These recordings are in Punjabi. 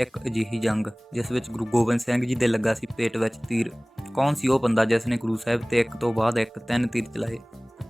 ਇੱਕ ਅਜਿਹੀ ਜੰਗ, ਜਿਸ ਵਿੱਚ ਗੁਰੂ ਗੋਬਿੰਦ ਸਿੰਘ ਜੀ ਦੇ ਲੱਗਾ ਸੀ ਪੇਟ ਵਿੱਚ ਤੀਰ। ਕੌਣ ਸੀ ਉਹ ਬੰਦਾ ਜਿਸ ਨੇ ਗੁਰੂ ਸਾਹਿਬ ਤੇ ਇੱਕ ਤੋਂ ਬਾਅਦ ਇੱਕ ਤਿੰਨ ਤੀਰ ਚਲਾਏ?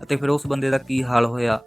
ਅਤੇ ਫਿਰ ਉਸ ਬੰਦੇ ਦਾ ਕੀ ਹਾਲ ਹੋਇਆ?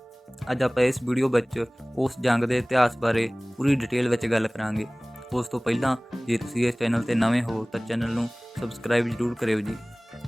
ਅੱਜ ਆਪਾਂ ਇਸ ਵੀਡੀਓ ਵਿੱਚ ਉਸ ਜੰਗ ਦੇ ਇਤਿਹਾਸ ਬਾਰੇ ਪੂਰੀ ਡਿਟੇਲ ਵਿੱਚ ਗੱਲ ਕਰਾਂਗੇ। ਉਸ ਤੋਂ ਪਹਿਲਾਂ ਜੇ ਤੁਸੀਂ ਇਸ ਚੈਨਲ ਤੇ ਨਵੇਂ ਹੋ, ਤਾਂ ਚੈਨਲ ਨੂੰ ਸਬਸਕ੍ਰਾਈਬ ਜ਼ਰੂਰ ਕਰਿਓ ਜੀ।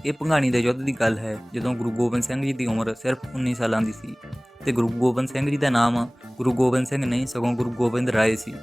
ਇਹ ਭੰਗਾਣੀ ਦੇ ਯੁੱਧ ਦੀ ਗੱਲ ਹੈ, ਜਦੋਂ ਗੁਰੂ ਗੋਬਿੰਦ ਸਿੰਘ ਜੀ ਦੀ ਉਮਰ ਸਿਰਫ 19 ਸਾਲਾਂ ਦੀ ਸੀ। ਤੇ ਗੁਰੂ ਗੋਬਿੰਦ ਸਿੰਘ ਜੀ ਦਾ ਨਾਮ ਗੁਰੂ ਗੋਬਿੰਦ ਸਿੰਘ ਨਹੀਂ, ਸਗੋਂ ਗੁਰੂ ਗੋਬਿੰਦ ਰਾਏ ਸੀ।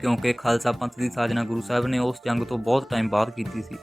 ਕਿਉਂਕਿ ਖਾਲਸਾ ਪੰਥ ਦੀ ਸਾਜਨਾ ਗੁਰੂ ਸਾਹਿਬ ਨੇ ਉਸ ਜੰਗ ਤੋਂ ਬਹੁਤ ਟਾਈਮ ਬਾਅਦ ਕੀਤੀ ਸੀ।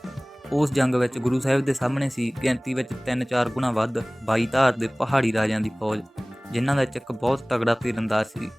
ਉਸ ਜੰਗ ਵਿੱਚ ਗੁਰੂ ਸਾਹਿਬ ਦੇ ਸਾਹਮਣੇ ਸੀ ਗਿਣਤੀ ਵਿੱਚ 3-4 ਗੁਣਾ ਵੱਧ 22 ਧਾਰ ਦੇ ਪਹਾੜੀ ਰਾਜਿਆਂ ਦੀ ਫੌਜ, ਜਿਨ੍ਹਾਂ ਵਿੱਚ ਇੱਕ ਬਹੁਤ ਤਗੜਾ ਤੀਰੰਦਾਜ਼ ਸੀ।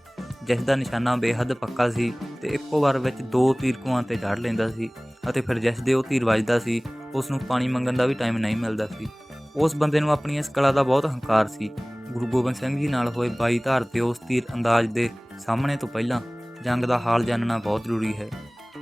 ਜਿਸ ਦਾ ਨਿਸ਼ਾਨਾ ਬੇਹੱਦ ਪੱਕਾ ਸੀ ਤੇ ਇੱਕੋ ਵਾਰ ਵਿੱਚ ਦੋ ਤੀਰਕੂਆਂ ਤੇ ਝਾੜ ਲੈਂਦਾ ਸੀ ਅਤੇ ਫਿਰ ਜਿਸ ਦੇ ਉਹ ਤੀਰ ਵੱਜਦਾ ਸੀ, ਉਸ ਨੂੰ ਪਾਣੀ ਮੰਗਣ ਦਾ ਵੀ ਟਾਈਮ ਨਹੀਂ ਮਿਲਦਾ ਸੀ। ਉਸ ਬੰਦੇ ਨੂੰ ਆਪਣੀ ਇਸ ਕਲਾ ਦਾ ਬਹੁਤ ਹੰਕਾਰ ਸੀ। ਗੁਰੂ ਗੋਬਿੰਦ ਸਿੰਘ ਜੀ ਨਾਲ ਹੋਏ 22 ਧਾਰ ਤੇ ਉਸ ਤੀਰ ਅੰਦਾਜ਼ ਦੇ ਸਾਹਮਣੇ ਤੋਂ ਪਹਿਲਾਂ ਜੰਗ ਦਾ ਹਾਲ ਜਾਣਨਾ ਬਹੁਤ ਜ਼ਰੂਰੀ ਹੈ।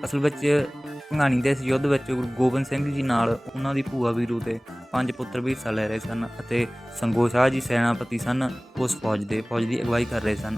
ਅਸਲ ਵਿੱਚ ਭੰਗਾਣੀ ਦੇ ਇਸ ਯੁੱਧ ਵਿੱਚ ਗੁਰੂ ਗੋਬਿੰਦ ਸਿੰਘ ਜੀ ਨਾਲ ਉਹਨਾਂ ਦੀ ਭੂਆ ਵੀਰੂ ਤੇ ਪੰਜ ਪੁੱਤਰ ਵੀ ਹਿੱਸਾ ਲੈ ਰਹੇ ਸਨ ਅਤੇ ਸੰਗੋ ਸ਼ਾਹ ਜੀ ਸੈਨਾਪਤੀ ਸਨ, ਉਸ ਫੌਜ ਦੇ ਫੌਜ ਦੀ ਅਗਵਾਈ ਕਰ ਰਹੇ ਸਨ।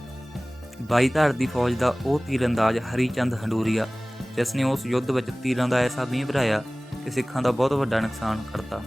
ਬਾਈਧਾਰ ਦੀ ਫੌਜ ਦਾ ਉਹ ਤੀਰੰਦਾਜ਼ ਹਰੀਚੰਦ ਹੰਡੂਰੀਆ, ਜਿਸ ਨੇ ਉਸ ਯੁੱਧ ਵਿੱਚ ਤੀਰਾਂ ਦਾ ਐਸਾ ਮੀਂਹ ਭਰਾਇਆ ਕਿ ਸਿੱਖਾਂ ਦਾ ਬਹੁਤ ਵੱਡਾ ਨੁਕਸਾਨ ਕਰਤਾ।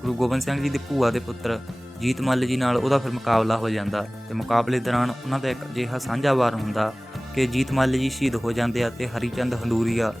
ਗੁਰੂ ਗੋਬਿੰਦ ਸਿੰਘ ਜੀ ਦੇ ਭੂਆ ਦੇ ਪੁੱਤਰ ਜੀਤ ਮੱਲ ਜੀ ਨਾਲ ਉਹਦਾ ਫਿਰ ਮੁਕਾਬਲਾ ਹੋ ਜਾਂਦਾ ਤੇ ਮੁਕਾਬਲੇ ਦੌਰਾਨ ਉਹਨਾਂ ਦਾ ਇੱਕ ਅਜਿਹਾ ਸਾਂਝਾ ਵਾਰ ਹੁੰਦਾ ਕਿ ਜੀਤ ਮੱਲ ਜੀ ਸ਼ਹੀਦ ਹੋ ਜਾਂਦੇ ਆ ਤੇ ਹਰੀਚੰਦ ਹੰਡੂਰੀਆ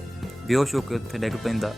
ਬੇਹੋਸ਼ ਹੋ ਕੇ ਉੱਥੇ ਡਿੱਗ ਪੈਂਦਾ।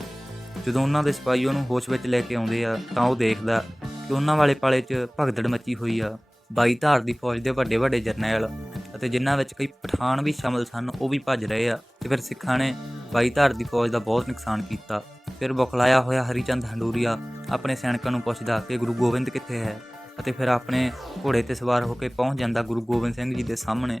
ਜਦੋਂ ਉਹਨਾਂ ਦੇ ਸਿਪਾਹੀ ਉਹਨੂੰ ਹੋਸ਼ ਵਿੱਚ ਲੈ ਕੇ ਆਉਂਦੇ ਆ ਤਾਂ ਉਹ ਦੇਖਦਾ ਕਿ ਉਹਨਾਂ ਵਾਲੇ ਪਾਲੇ 'ਚ ਭਗਦੜ ਮੱਚੀ ਹੋਈ ਆ। ਬਾਈ ਧਾਰ ਦੀ ਫੌਜ ਦੇ ਵੱਡੇ ਵੱਡੇ ਜਰਨੈਲ ਅਤੇ ਜਿਨ੍ਹਾਂ ਵਿੱਚ ਕਈ ਪਠਾਨ ਵੀ ਸ਼ਾਮਲ ਸਨ, ਉਹ ਵੀ ਭੱਜ ਰਹੇ ਆ ਤੇ ਫਿਰ ਸਿੱਖਾਂ ਨੇ 22 ਧਾਰ ਦੀ ਫੌਜ ਦਾ ਬਹੁਤ ਨੁਕਸਾਨ ਕੀਤਾ। ਫਿਰ ਬੁਖਲਾਇਆ ਹੋਇਆ ਹਰੀਚੰਦ ਹੰਡੂਰੀਆ ਆਪਣੇ ਸੈਨਿਕਾਂ ਨੂੰ ਪੁੱਛਦਾ ਕਿ ਗੁਰੂ ਗੋਬਿੰਦ ਕਿੱਥੇ ਹੈ? ਅਤੇ ਫਿਰ ਆਪਣੇ ਘੋੜੇ ਤੇ ਸਵਾਰ ਹੋ ਕੇ ਪਹੁੰਚ ਜਾਂਦਾ ਗੁਰੂ ਗੋਬਿੰਦ ਸਿੰਘ ਜੀ ਦੇ ਸਾਹਮਣੇ।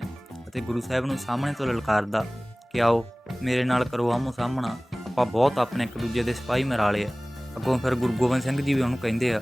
ਅਤੇ ਗੁਰੂ ਸਾਹਿਬ ਨੂੰ ਸਾਹਮਣੇ ਤੋਂ ਲਲਕਾਰਦਾ ਕਿ ਆਓ ਮੇਰੇ ਨਾਲ ਕਰੋ ਆਮੋ ਸਾਹਮਣਾ। ਆਪਾਂ ਬਹੁਤ ਆਪਣੇ ਇੱਕ ਦੂਜੇ ਦੇ ਸਿਪਾਹੀ ਮਰਾ ਲਏ ਆ। ਅੱਗੋਂ ਫਿਰ ਗੁਰੂ ਗੋਬਿੰਦ ਸਿੰਘ ਜੀ ਵੀ ਉਹਨੂੰ ਕਹਿੰਦੇ ਆ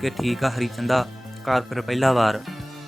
ਕਿ ਠੀਕ ਆ ਹਰੀਚੰਦਾ ਘਰ ਫਿਰ ਪਹਿਲਾ ਵਾਰ।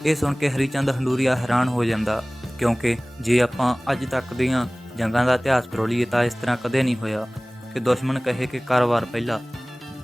ਇਹ ਸੁਣ ਕੇ ਹਰੀਚੰਦ ਹੰਡੂਰੀਆ ਹੈਰਾਨ ਹੋ ਜਾਂਦਾ, ਕਿਉਂਕਿ ਜੇ ਆਪਾਂ ਅੱਜ ਤੱਕ ਦੀਆਂ ਜੰਗਾਂ ਦਾ ਇਤਿਹਾਸ ਪਰੋਲੀਏ ਤਾਂ ਇਸ ਤਰ੍ਹਾਂ ਕਦੇ ਨਹੀਂ ਹੋਇਆ ਕਿ ਦੁਸ਼ਮਣ ਕਹੇ ਕਿ ਕਾਰੋਬਾਰ ਪਹਿਲਾ।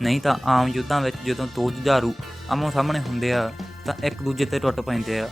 ਨਹੀਂ ਤਾਂ ਆਮ ਯੁੱਧਾਂ ਵਿੱਚ ਜਦੋਂ ਦੋ ਜੁਝਾਰੂ ਆਮੋ ਸਾਹਮਣੇ ਹੁੰਦੇ ਆ, ਤਾਂ ਇੱਕ ਦੂਜੇ ਤੇ ਟੁੱਟ ਪੈਂਦੇ ਆ।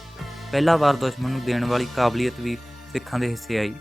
ਪਹਿਲਾ ਵਾਰ ਦੁਸ਼ਮਣ ਨੂੰ ਦੇਣ ਵਾਲੀ ਕਾਬਲੀਅਤ ਵੀ ਸਿੱਖਾਂ ਦੇ ਹਿੱਸੇ ਆਈ।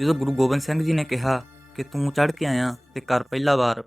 ਜਦੋਂ ਗੁਰੂ ਗੋਬਿੰਦ ਸਿੰਘ ਜੀ ਨੇ ਕਿਹਾ ਕਿ ਤੂੰ ਚੜ ਕੇ ਆਇਆ ਤੇ ਕਰ ਪਹਿਲਾ ਵਾਰ,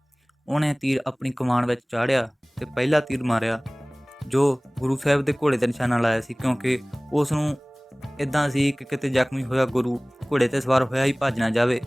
ਉਹਨੇ ਤੀਰ ਆਪਣੀ ਕਮਾਨ ਵਿੱਚ ਚਾੜਿਆ ਤੇ ਪਹਿਲਾ ਤੀਰ ਮਾਰਿਆ, ਜੋ ਗੁਰੂ ਸਾਹਿਬ ਦੇ ਘੋੜੇ ਤੇ ਨਿਸ਼ਾਨਾ ਲਾਇਆ ਸੀ, ਕਿਉਂਕਿ ਉਸ ਨੂੰ ਇਦਾਂ ਸੀ ਕਿ ਕਿਤੇ ਜ਼ਖਮੀ ਹੋਇਆ ਗੁਰੂ ਘੋੜੇ ਤੇ ਸਵਾਰ ਹੋਇਆ ਹੀ ਭੱਜ ਨਾ ਜਾਵੇ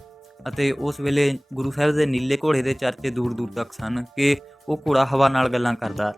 ਅਤੇ ਉਸ ਵੇਲੇ ਗੁਰੂ ਸਾਹਿਬ ਦੇ ਨੀਲੇ ਘੋੜੇ ਦੇ ਚਰਚੇ ਦੂਰ ਦੂਰ ਤੱਕ ਸਨ ਕਿ ਉਹ ਘੋੜਾ ਹਵਾ ਨਾਲ ਗੱਲਾਂ ਕਰਦਾ।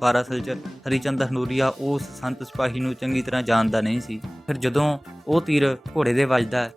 ਪਰ 'ਚ ਹਰੀਚੰਦ ਹਨੂਰੀਆ ਉਸ ਸੰਤ ਸਿਪਾਹੀ ਨੂੰ ਚੰਗੀ ਤਰ੍ਹਾਂ ਜਾਣਦਾ ਨਹੀਂ ਸੀ। ਫਿਰ ਜਦੋਂ ਉਹ ਤੀਰ ਘੋੜੇ ਦੇ ਵੱਜਦਾ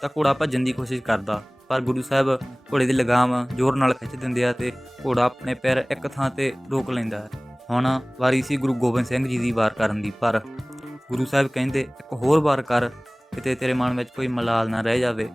ਤਾਂ ਘੋੜਾ ਭੱਜਣ ਦੀ ਕੋਸ਼ਿਸ਼ ਕਰਦਾ। ਪਰ ਗੁਰੂ ਸਾਹਿਬ ਘੋੜੇ ਦੀ ਲਗਾਮ ਜ਼ੋਰ ਨਾਲ ਖਿੱਚ ਦਿੰਦੇ ਆ ਤੇ ਘੋੜਾ ਆਪਣੇ ਪੈਰ ਇੱਕ ਥਾਂ ਤੇ ਰੋਕ ਲੈਂਦਾ ਹੈ। ਹੁਣ ਵਾਰੀ ਸੀ ਗੁਰੂ ਗੋਬਿੰਦ ਸਿੰਘ ਜੀ ਦੀ ਵਾਰ ਕਰਨ ਦੀ, ਪਰ ਗੁਰੂ ਸਾਹਿਬ ਕਹਿੰਦੇ, ਇੱਕ ਹੋਰ ਵਾਰ ਕਰ, ਕਿਤੇ ਤੇਰੇ ਮਨ ਵਿੱਚ ਕੋਈ ਮਲਾਲ ਨਾ ਰਹਿ ਜਾਵੇ।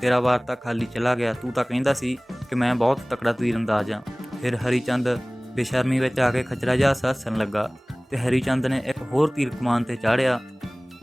ਤੇਰਾ ਵਾਰ ਤਾਂ ਖਾਲੀ ਚਲਾ ਗਿਆ। ਤੂੰ ਤਾਂ ਕਹਿੰਦਾ ਸੀ ਕਿ ਮੈਂ ਬਹੁਤ ਤਕੜਾ ਤੀਰ ਅੰਦਾਜ਼ ਆ। ਫਿਰ ਹਰੀਚੰਦ ਬੇਸ਼ਰਮੀ ਵਿੱਚ ਆ ਕੇ ਖਚਰਾ ਜਿਹਾ ਹੱਸਣ ਲੱਗਾ ਤੇ ਹਰੀਚੰਦ ਨੇ ਇੱਕ ਹੋਰ ਤੀਰ ਕਮਾਨ ਤੇ ਚਾੜਿਆ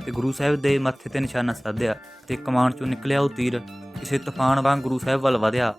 ਤੇ ਗੁਰੂ ਸਾਹਿਬ ਦੇ ਮੱਥੇ ਤੇ ਨਿਸ਼ਾਨਾ ਸਾਧਿਆ ਤੇ ਕਮਾਨ ਚੋਂ ਨਿਕਲਿਆ ਉਹ ਤੀਰ, ਕਿਸੇ ਤੂਫਾਨ ਵਾਂਗ ਗੁਰੂ ਸਾਹਿਬ ਵੱਲ ਵਧਿਆ।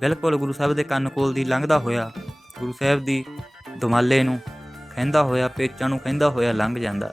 ਬਿਲਕੁਲ ਗੁਰੂ ਸਾਹਿਬ ਦੇ ਕੰਨ ਕੋਲ ਦੀ ਲੰਘਦਾ ਹੋਇਆ, ਗੁਰੂ ਸਾਹਿਬ ਦੀ ਦਮਾਲੇ ਨੂੰ ਖਹਿੰਦਾ ਹੋਇਆ, ਪੇਚਾਂ ਨੂੰ ਖਹਿੰਦਾ ਹੋਇਆ ਲੰਘ ਜਾਂਦਾ।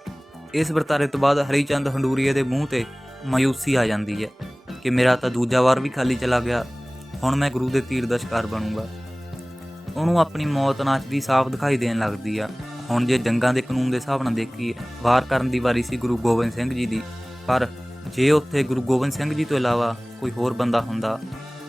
ਇਸ ਵਰਤਾਰੇ ਤੋਂ ਬਾਅਦ ਹਰੀਚੰਦ ਹੰਡੂਰੀਏ ਦੇ ਮੂੰਹ ਤੇ ਮਾਯੂਸੀ ਆ ਜਾਂਦੀ ਹੈ ਕਿ ਮੇਰਾ ਤਾਂ ਦੂਜਾ ਵਾਰ ਵੀ ਖਾਲੀ ਚਲਾ ਗਿਆ, ਹੁਣ ਮੈਂ ਗੁਰੂ ਦੇ ਤੀਰ ਦਾ ਸ਼ਿਕਾਰ ਬਣੂੰਗਾ। ਉਹਨੂੰ ਆਪਣੀ ਮੌਤ ਨਾਚਦੀ ਸਾਫ਼ ਦਿਖਾਈ ਦੇਣ ਲੱਗਦੀ ਆ। ਹੁਣ ਜੇ ਜੰਗਾਂ ਦੇ ਕਾਨੂੰਨ ਦੇ ਹਿਸਾਬ ਨਾਲ ਦੇਖੀਏ, ਵਾਰ ਕਰਨ ਦੀ ਵਾਰੀ ਸੀ ਗੁਰੂ ਗੋਬਿੰਦ ਸਿੰਘ ਜੀ ਦੀ। ਪਰ ਜੇ ਉੱਥੇ ਗੁਰੂ ਗੋਬਿੰਦ ਸਿੰਘ ਜੀ ਤੋਂ ਇਲਾਵਾ ਕੋਈ ਹੋਰ ਬੰਦਾ ਹੁੰਦਾ,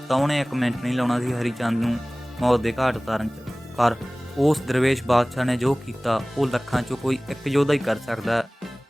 ਤਾਂ ਉਹਨੇ ਇੱਕ ਮਿੰਟ ਨਹੀਂ ਲਾਉਣਾ ਸੀ ਹਰੀਚੰਦ ਨੂੰ ਮੌਤ ਦੇ ਘਾਟ ਉਤਾਰਨ 'ਚ। ਪਰ ਉਸ ਦਰਵੇਸ਼ ਬਾਦਸ਼ਾਹ ਨੇ ਜੋ ਕੀਤਾ, ਉਹ ਲੱਖਾਂ 'ਚੋਂ ਕੋਈ ਇੱਕ ਯੋਧਾ ਹੀ ਕਰ ਸਕਦਾ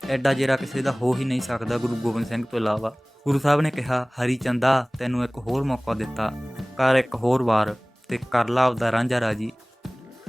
ਐਡਾ ਜਿਹੜਾ ਕਿਸੇ ਦਾ ਹੋ ਹੀ ਨਹੀਂ ਸਕਦਾ ਗੁਰੂ ਗੋਬਿੰਦ ਸਿੰਘ ਤੋਂ ਇਲਾਵਾ। ਗੁਰੂ ਸਾਹਿਬ ਨੇ ਕਿਹਾ, ਹਰੀਚੰਦਾ ਤੈਨੂੰ ਇੱਕ ਹੋਰ ਮੌਕਾ ਦਿੱਤਾ। ਕਰ ਇੱਕ ਹੋਰ ਵਾਰ। ਤੇ ਕਰ ਲਾ ਆਪਦਾ ਰਾਂਝਾ ਰਾਜੀ।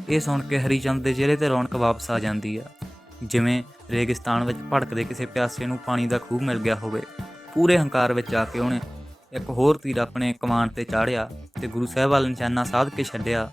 ਇਹ ਸੁਣ ਕੇ ਹਰੀਚੰਦ ਦੇ ਚਿਹਰੇ ਤੇ ਰੌਣਕ ਵਾਪਸ ਆ ਜਾਂਦੀ ਆ। ਜਿਵੇਂ ਰੇਗਿਸਤਾਨ ਵਿੱਚ ਭੜਕਦੇ ਕਿਸੇ ਪਿਆਸੇ ਨੂੰ ਪਾਣੀ ਦਾ ਖੂਹ ਮਿਲ ਗਿਆ ਹੋਵੇ। ਪੂਰੇ ਹੰਕਾਰ ਵਿੱਚ ਆ ਕੇ ਉਹਨੇ ਇੱਕ ਹੋਰ ਤੀਰ ਆਪਣੇ ਕਮਾਨ ਤੇ ਚਾੜਿਆ ਤੇ ਗੁਰੂ ਸਾਹਿਬ ਵਾਲ ਨਿਸ਼ਾਨਾ ਸਾਧ ਕੇ ਛੱਡਿਆ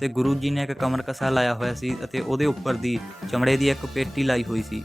ਤੇ ਗੁਰੂ ਜੀ ਨੇ ਇੱਕ ਕਮਰ ਕਸਾ ਲਾਇਆ ਹੋਇਆ ਸੀ ਅਤੇ ਉਹਦੇ ਉੱਪਰ ਦੀ ਚਮੜੇ ਦੀ ਇੱਕ ਪੇਟੀ ਲਾਈ ਹੋਈ ਸੀ।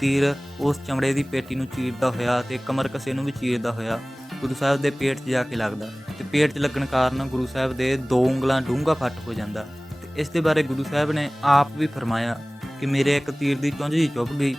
ਤੀਰ ਉਸ ਚਮੜੇ ਦੀ ਪੇਟੀ ਨੂੰ ਚੀਰਦਾ ਹੋਇਆ ਤੇ ਕਮਰ ਕਸੇ ਨੂੰ ਵੀ ਚੀਰਦਾ ਹੋਇਆ ਗੁਰੂ ਸਾਹਿਬ ਦੇ ਪੇਟ 'ਚ ਜਾ ਕੇ ਲੱਗਦਾ ਤੇ ਪੇਟ 'ਚ ਲੱਗਣ ਕਾਰਨ ਗੁਰੂ ਸਾਹਿਬ ਦੇ ਦੋ ਉਂਗਲਾਂ ਡੂੰਘਾ ਫੱਟ ਹੋ ਜਾਂਦਾ ਤੇ ਇਸ ਦੇ ਬਾਰੇ ਗੁਰੂ ਸਾਹਿਬ ਨੇ ਆਪ ਵੀ ਫਰਮਾਇਆ ਕਿ ਮੇਰੇ ਇੱਕ ਤੀਰ ਦੀ ਚੁੰਝ ਜੀ ਚੁੱਭ ਗਈ,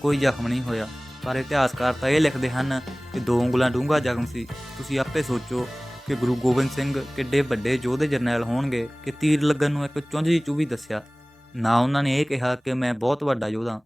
ਕੋਈ ਜ਼ਖਮ ਨਹੀਂ ਹੋਇਆ। ਪਰ ਇਤਿਹਾਸਕਾਰ ਤਾਂ ਇਹ ਲਿਖਦੇ ਹਨ ਕਿ ਦੋ ਉਂਗਲਾਂ ਡੂੰਘਾ ਜ਼ਖਮ ਸੀ। ਤੁਸੀਂ ਆਪੇ ਸੋਚੋ ਕਿ ਗੁਰੂ ਗੋਬਿੰਦ ਸਿੰਘ ਕਿੱਡੇ ਵੱਡੇ ਯੋਧੇ ਜਰਨੈਲ ਹੋਣਗੇ ਕਿ ਤੀਰ ਲੱਗਣ ਨੂੰ ਇੱਕ ਚੁੰਝ ਚੁੰਝੀ ਚੂਹੀ ਦੱਸਿਆ। ਨਾ ਉਹਨਾਂ ਨੇ ਇਹ ਕਿਹਾ ਕਿ ਮੈਂ ਬਹੁਤ ਵੱਡਾ ਯੋਧਾ।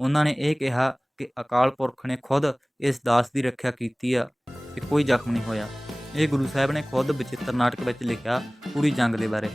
ਉਹਨਾਂ ਨੇ ਇਹ ਕਿਹਾ ਕਿ ਅਕਾਲ ਪੁਰਖ ਨੇ ਖੁਦ ਇਸ ਦਾਸ ਦੀ ਰੱਖਿਆ ਕੀਤੀ ਆ ਕਿ ਕੋਈ ਜ਼ਖਮ ਨਹੀਂ ਹੋਇਆ। ਇਹ ਗੁਰੂ ਸਾਹਿਬ ਨੇ ਖੁਦ ਬਚਿੱਤਰ ਨਾਟਕ ਵਿੱਚ ਲਿਖਿਆ ਪੂਰੀ ਜੰਗ ਦੇ ਬਾਰੇ।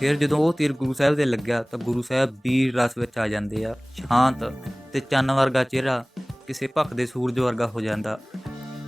ਫਿਰ ਜਦੋਂ ਉਹ ਤੀਰ ਗੁਰੂ ਸਾਹਿਬ ਦੇ ਲੱਗਿਆ ਤਾਂ ਗੁਰੂ ਸਾਹਿਬ ਵੀਰ ਰਸ ਵਿੱਚ ਆ ਜਾਂਦੇ ਆ, ਸ਼ਾਂਤ ਤੇ ਚੰਨ ਵਰਗਾ ਚਿਹਰਾ ਕਿਸੇ ਭਖਦੇ ਸੂਰਜ ਵਰਗਾ ਹੋ ਜਾਂਦਾ।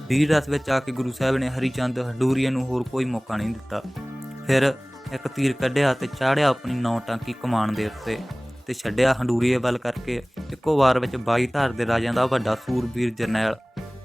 ਵੀਰ ਰਸ ਵਿੱਚ ਆ ਕੇ ਗੁਰੂ ਸਾਹਿਬ ਨੇ ਹਰੀਚੰਦ ਹਡੂਰੀਏ ਨੂੰ ਹੋਰ ਕੋਈ ਮੌਕਾ ਨਹੀਂ ਦਿੱਤਾ। ਫਿਰ ਇੱਕ ਤੀਰ ਕੱਢਿਆ ਤੇ ਚਾੜਿਆ ਆਪਣੀ ਨੌ ਟਾਂਕੀ ਕਮਾਨ ਦੇ ਉੱਤੇ ਤੇ ਛੱਡਿਆ ਹੰਡੂਰੀਏ ਵੱਲ ਕਰਕੇ। ਇੱਕੋ ਵਾਰ ਵਿੱਚ 22 ਧਾਰ ਦੇ ਰਾਜਿਆਂ ਦਾ ਵੱਡਾ ਸੂਰਬੀਰ ਜਰਨੈਲ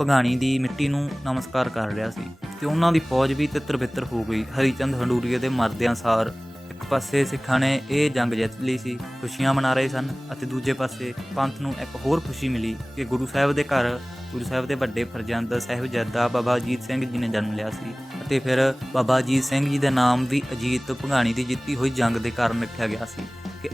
ਭਗਾਣੀ ਦੀ ਮਿੱਟੀ ਨੂੰ ਨਮਸਕਾਰ ਕਰ ਰਿਹਾ ਸੀ ਤੇ ਉਹਨਾਂ ਦੀ ਫੌਜ ਵੀ ਤਿੱਤਰ-ਬਿੱਤਰ ਹੋ ਗਈ। ਹਰੀਚੰਦ ਹੰਡੂਰੀਏ ਦੇ ਮਰਦਿਆਂ ਸਾਰ ਇੱਕ ਪਾਸੇ ਸਿੱਖਾਂ ਨੇ ਇਹ ਜੰਗ ਜਿੱਤ ਲਈ ਸੀ, ਖੁਸ਼ੀਆਂ ਮਨਾ ਰਹੇ ਸਨ ਅਤੇ ਦੂਜੇ ਪਾਸੇ ਪੰਥ ਨੂੰ ਇੱਕ ਹੋਰ ਖੁਸ਼ੀ ਮਿਲੀ ਕਿ ਗੁਰੂ ਸਾਹਿਬ ਦੇ ਘਰ, ਗੁਰੂ ਸਾਹਿਬ ਦੇ ਵੱਡੇ ਫਰਜ਼ੰਦ ਸਾਹਿਬਜ਼ਾਦਾ ਬਾਬਾ ਅਜੀਤ ਸਿੰਘ ਜੀ ਨੇ ਜਨਮ ਲਿਆ ਸੀ ਅਤੇ ਫਿਰ ਬਾਬਾ ਅਜੀਤ ਸਿੰਘ ਜੀ ਦਾ ਨਾਮ ਵੀ ਅਜੀਤ ਭਗਾਣੀ ਦੀ ਜਿੱਤੀ ਹੋਈ ਜੰਗ ਦੇ ਕਾਰਨ ਰੱਖਿਆ ਗਿਆ ਸੀ ਕਿ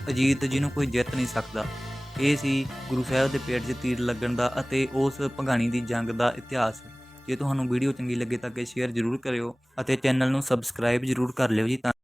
ਅਜੀਤ ਜੀ ਨੂੰ ਕੋਈ ਜਿੱਤ ਨਹੀਂ ਸਕਦਾ। ਇਹ ਸੀ ਗੁਰੂ ਸਾਹਿਬ ਦੇ ਪੇਟ 'ਚ ਤੀਰ ਲੱਗਣ ਦਾ ਅਤੇ ਉਸ ਭਗਾਣੀ ਦੀ ਜੰਗ ਦਾ ਇਤਿਹਾਸ। ਜੇ ਤੁਹਾਨੂੰ ਵੀਡੀਓ ਚੰਗੀ ਲੱਗੇ ਤਾਂ ਕਿ ਸ਼ੇਅਰ ਜ਼ਰੂਰ ਕਰਿਓ ਅਤੇ ਚੈਨਲ ਨੂੰ ਸਬਸਕ੍ਰਾਈਬ ਜ਼ਰੂਰ ਕਰ ਲਿਓ ਜੀ। ਤਾਂ